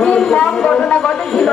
নির্মম ঘটনা ঘটেছিল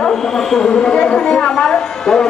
যেখানে আমার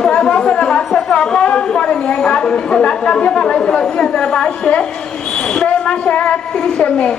ছয় বছরের বাচ্চাকে অপহরণ করে নিয়ে গাড়ি পিছিয়ে ধাক্কা দিয়ে ফেলাইছিল দুই হাজার বাইশে মে মাসে একত্রিশে মে।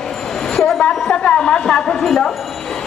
সে বাচ্চাটা আমার সাথে ছিল।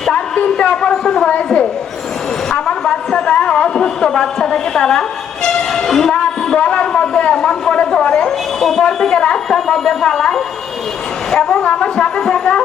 তার তিনটে অপারেশন হয়েছে। আমার বাচ্চাটা অসুস্থ। বাচ্চাটাকে তারা না গলার মধ্যে এমন করে ধরে, উপর থেকে রাস্তার মধ্যে ফালায় এবং আমার সাথে থাকা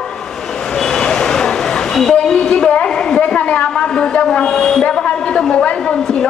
বেনিটি ব্যাগ যেখানে আমার দুইটা ম- ব্যবহারকৃত মোবাইল ফোন ছিল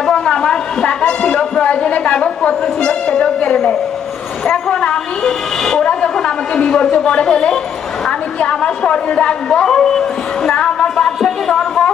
এবং আমার টাকা ছিল, প্রয়োজনে কাগজপত্র ছিল, সেটাও কেড়ে নেয়। এখন আমি, ওরা যখন আমাকে বিবর্জ করে ফেলে, আমি কি আমার শরীর রাখব? না আমার বাচ্চাকে ধরবো?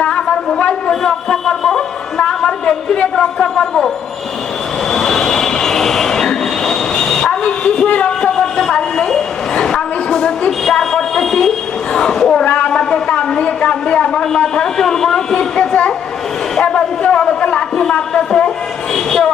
না আমার মোবাইল ফোন রক্ষা করব? না আমার ব্যক্তি ব্যাগ রক্ষা করব আমি কিছুই রক্ষা করতে পারিনি আমি শুধু চিৎকার করতেছি ওরা আমাকে কামড়িয়ে কামড়িয়ে আমার মাথার চুলগুলো ছিটতেছে এবং কেউ আমাকে লাঠি মারতেছে কেউ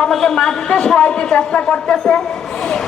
আমাকে শোয়াইতে চেষ্টা করতেছে।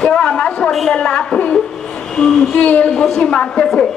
কেউ আমার শরীরে লাঠি কিল, ঘুষি মারতেছে।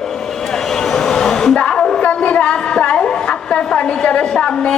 দারুদকান্দি রাস্তায় আক্তার ফার্নিচারের সামনে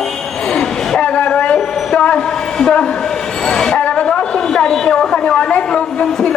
এগারোই দশ, দশ- এগারো দশম তারিখে ওখানে অনেক লোকজন ছিল।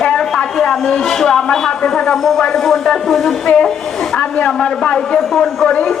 এর পাশে আমি একটু আমার হাতে থাকা মোবাইল ফোনটার সুযোগ পেয়ে আমি আমার ভাইকে ফোন করি।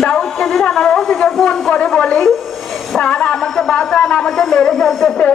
দাউদকান্দি থানার ওসিকে ফোন করে বলি স্যার, আমাকে বাঁচান, আমাকে মেরে ফেলতেছে।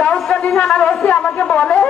দাউদকান্দি থানার ওসি আমাকে বলে,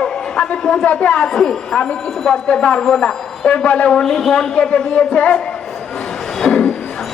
আমি পূজাতে আছি, আমি কিছু করতে পারব না। এই বলে, উনি ফোন কেটে দিয়েছে।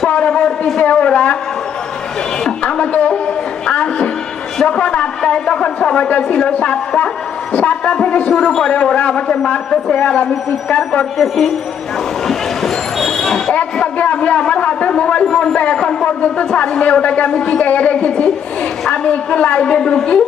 পরবর্তীতে ওরা আমাকে আজ যখন আটটায়, তখন সময়টা ছিল সাতটা। সাতটা থেকে শুরু করে ওরা আমাকে মারতেছে, আর আমি চিৎকার করতেছি এক ফাঁকে আমি আমার হাতের মোবাইল ফোনটা এখন পর্যন্ত ছাড়িনি ওটাকে আমি টিকাইয়ে রেখেছি। আমি একটু লাইভে ঢুকি,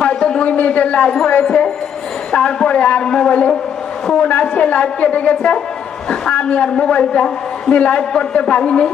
হয়তো দুই মিনিটের লাইভ হয়েছে। তারপরে আর মোবাইলে ফোন আসছে লাইভ কেটে গেছে। আমি আর মোবাইলটা দিয়ে লাইভ করতে পারিনি।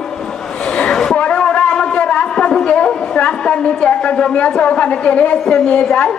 পরে ওরা আমাকে রাস্তা থেকে, রাস্তার নিচে একটা জমি আছে, ওখানে টেনে এসে নিয়ে যায়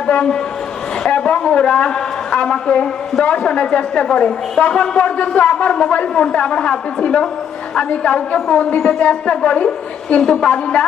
এবং এবং ওরা আমাকে দর্শনের চেষ্টা করে। তখন পর্যন্ত আমার মোবাইল ফোনটা আমার হাতে ছিল। আমি কাউকে ফোন দিতে চেষ্টা করি, কিন্তু পারি না।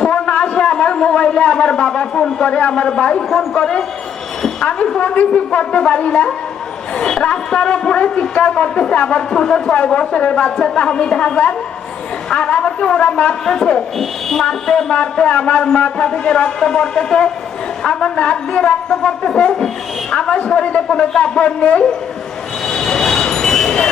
ফোন আসে আমার মোবাইলে আমার বাবা ফোন করে, আমার ভাই ফোন করে। আমি ফোন রিসিভ করতে পারি না। রাস্তার উপরে চিৎকার করতেছে আমার ছোট ছয় বছরের বাচ্চা তাহমিদ হাসান আর আমাকে ওরা মারতেছে। মারতে মারতে আমার মাথা থেকে রক্ত পড়তেছে, আমার নাক দিয়ে রক্ত পড়তেছে। আমার শরীরে কোনো কাপড় নেই।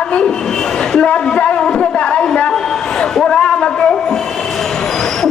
আমি লজ্জায় উঠে দাঁড়াই না। ওরা আমাকে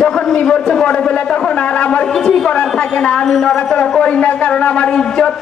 যখন বিবর্চ করে ফেলে তখন আর আমার কিছুই করার থাকে না। আমি নড়াচড়া করি না কারণ আমার ইজ্জত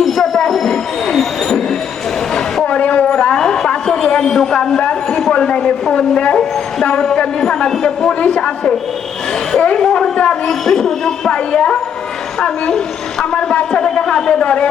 ইজ্জতের পরে ওরা পাশের এক দোকানদার ত্রিপল নাইনে ফোন দেয়, দাউদকান্দি থানা থেকে পুলিশ আসে। এই মুহূর্তে আমি একটু সুযোগ পাইয়া আমি আমার বাচ্চাটাকে হাতে ধরে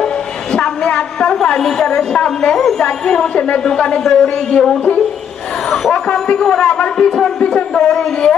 সামনে আক্তার ফার্নিচারের সামনে জাকির হোসেনের দোকানে দৌড়ে গিয়ে উঠি। ওখান থেকে ওরা আমার পিছন পিছন দৌড়ে গিয়ে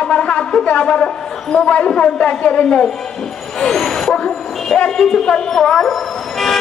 আমার হাত থেকে আবার মোবাইল ফোনটা কেড়ে নেয়। এর কিছুক্ষণ পর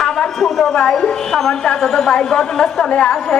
আমার ছোট ভাই, আমার চাচাতো ভাই ঘটনাস্থলে আসে।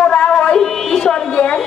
ওরা ওই কিশোর জ্ঞান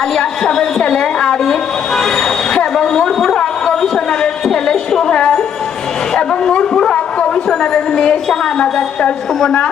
আলী আশরাফের ছেলে আরিফ এবং নূরপুর হক কমিশনারের ছেলে সোহেল এবং নূরপুর হক কমিশনারের মেয়ে আক্তার সুমনা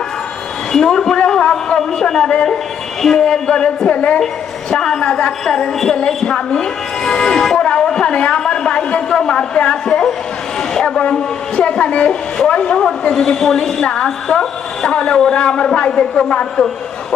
নূরপুরে হক কমিশনারের মেয়ের ঘরের ছেলে, শাহানাজ আক্তারের ছেলে, স্বামী, ওরা ওখানে আমার বাইরেকেও মারতে আসে এবং সেখানে ওই মুহূর্তে যদি পুলিশ না আসতো, তাহলে ওরা আমার ভাইদেরকেও মারতো।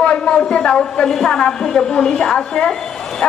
ওই মুহূর্তে দাউদকালী থানার থেকে পুলিশ আসে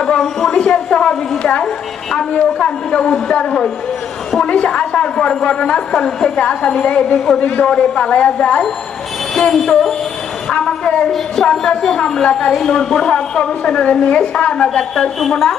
এবং পুলিশের সহযোগিতায় আমি ওখান থেকে উদ্ধার হই। পুলিশ আসার পর ঘটনাস্থল থেকে আসামিরা এদিক ওদিক দৌড়ে পালায়া যায়। কিন্তু আমাকে সন্ত্রাসী হামলাকারী নূরপুর হক কমিশনারের নিয়ে শাহনাজ আক্তার সুমনা,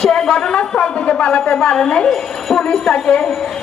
সে ঘটনাস্থল থেকে পালাতে পারে নাই পুলিশ তাকে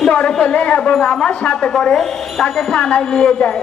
ধরে ফেলে এবং আমার সাথে করে তাকে থানায় নিয়ে যায়।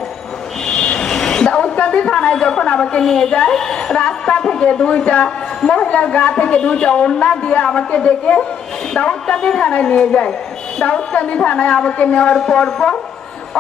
দাউদকান্দি থানায় যখন আমাকে নিয়ে যায়, রাস্তা থেকে দুইটা মহিলার গা থেকে দুইটা ওড়না দিয়ে আমাকে ডেকে দাউদকান্দি থানায় নিয়ে যায়। দাউদকান্দি থানায় আমাকে নেওয়ার পর পর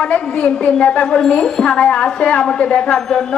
অনেক বিএনপির নেতাকর্মী থানায় আসে আমাকে দেখার জন্য।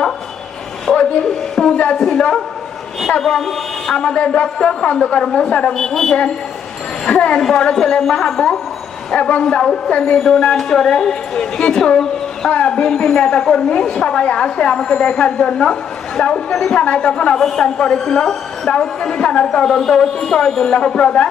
ওই দিন পূজা ছিল এবং আমাদের ডক্টর খন্দকার মোশারফ হোসেন হ্যাঁ, বড় ছেলে মাহবুব এবং দাউদকান্দি ডোনার চরে কিছু বিএনপি নেতা কর্মী সবাই আসে আমাকে দেখার জন্য। দাউদকান্দি থানায় তখন অবস্থান করেছিল। দাউদকান্দি থানার তদন্ত ওসি শহীদুল্লাহ প্রধান।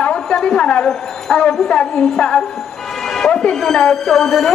দাউদকান্দি থানার আহ, officer incharge OC Junaid Chowdhury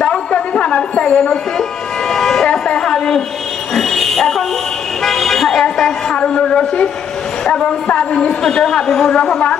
Daudkandi থানার second OC S I Habib এখন এস আই হারুনুর রশিদ এবং সাব ইন্সপেক্টর হাবিবুর রহমান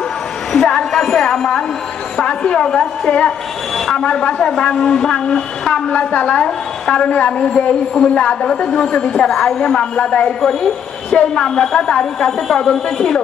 যার কাছে আমার পাঁচই অগাস্টে আমার বাসায় ভাঙ ভাং হামলা চালায়। কারণে আমি যে এই কুমিল্লা আদালতে দ্রুত বিচার আইনে মামলা দায়ের করি। সেই মামলাটা তারই কাছে তদন্তে ছিল।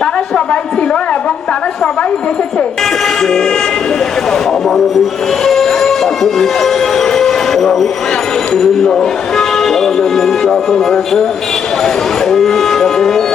তারা সবাই ছিল এবং তারা সবাই দেখেছে। এবং বিভিন্ন ধরনের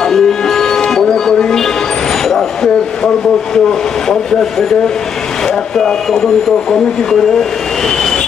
আমি মনে করি রাষ্ট্রের সর্বোচ্চ পর্যায় থেকে একটা তদন্ত কমিটি করে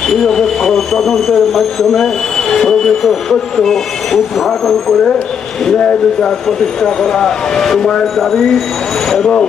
নিরপেক্ষ তদন্তের মাধ্যমে প্রকৃত সত্য উদ্ঘাটন করে ন্যায় বিচার প্রতিষ্ঠা করা সময়ের দাবি এবং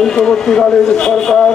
অন্তর্বর্তীকালীন সরকার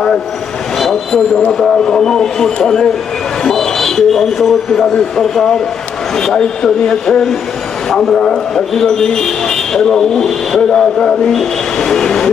আজ ছাত্র জনতার গণ অভ্যুত্থানে যে অন্তর্বর্তীকালীন সরকার দায়িত্ব নিয়েছেন, আমরা ফ্যাসিবাদী এবং স্বৈরাচারী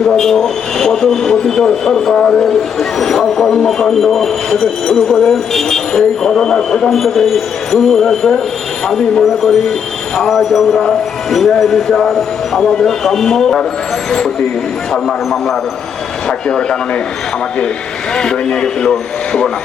বিগত পতিত সরকারের কর্মকাণ্ড থেকে শুরু করে এই ঘটনা সেখান থেকেই শুরু হয়েছে। আমি মনে করি আজ আমরা ন্যায় বিচার, আমাদের কাম্য প্রতি সালমার মামলার সাক্ষী হওয়ার কারণে আমাকে ধরে নিয়ে গেছিল সুবনা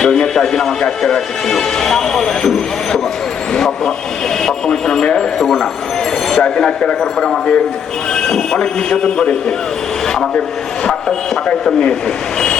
ধরে নিয়ে চার দিন আমাকে আটকে রাখেছিল। সপ্তম শ্রেণির মেয়ে সুবনা চার দিন আটকে রাখার পরে আমাকে অনেক নির্যাতন করেছে। আমাকে সাতটা ফাঁকা স্থান নিয়েছে।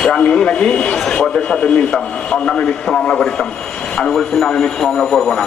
আমি নাকি পদের সাথে মিলতাম। ওর নামে মিথ্যা মামলা করিতাম। আমি বলছি, না, আমি মিথ্যা মামলা করব না।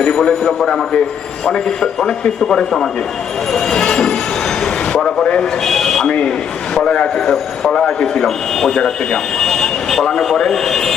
এটি বলেছিল পরে আমাকে অনেক অনেক কিছু করেছে আমাকে। করার পরে আসি পলায় আসিছিলাম ওই জায়গা থেকে। পলানোর পরে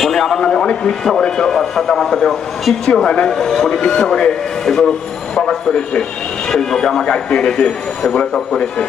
উনি আমার নামে অনেক মিথ্যা করেছে, অর্থাৎ আমার সাথে কিচ্ছুও হয় না উনি মিথ্যা করে এগুলো প্রকাশ করেছে ফেসবুকে, আমাকে আটকে রেখে এগুলো সব করেছে।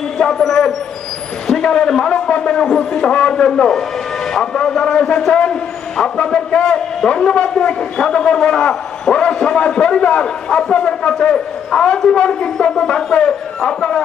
নির্যাতনের, শিকারের মানববন্ধনে উপস্থিত হওয়ার জন্য। আপনারা যারা এসেছেন, আপনাদেরকে ধন্যবাদ দিয়ে খ্যাত করব না। ভোরের সময় পরিবার আপনাদের কাছে আজীবন কৃতজ্ঞ থাকবে। আপনারা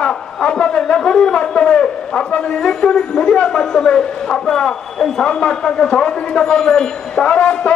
আপনাদের লেখনির মাধ্যমে, আপনাদের ইলেকট্রনিক মিডিয়ার মাধ্যমে আপনারা এই সাংবাদটাকে সহযোগিতা করবেন। তার অর্থ,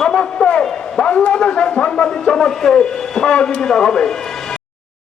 সমস্ত বাংলাদেশের সাংবাদিক সমাজকে সহযোগিতা হবে।